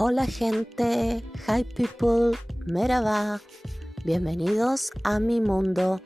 Hola gente, hi people, merhaba. Bienvenidos a mi mundo.